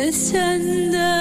de senden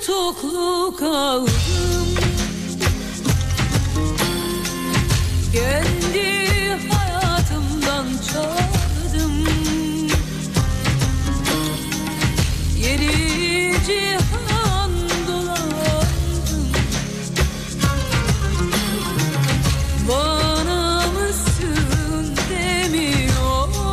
tutuklu kaldım.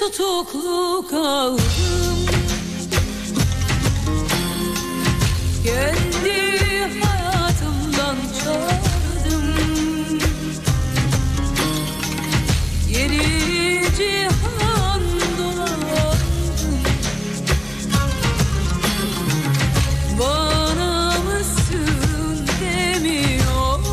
tutuklu kaldım. Gönlüm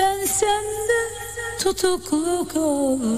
Ben sende tutuklu kaldım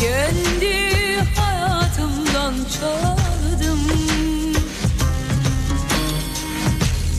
Kendi hayatımdan çaldım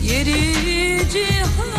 Yeri cihan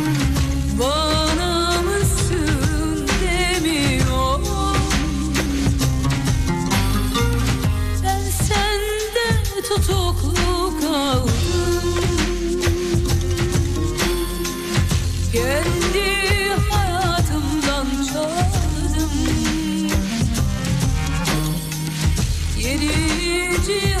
Yenici